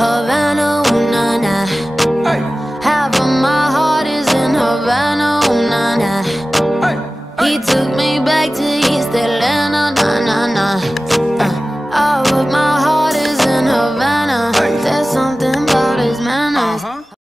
Havana, ooh, nah, nah. Half of my heart is in Havana, ooh, nah, nah. He took me back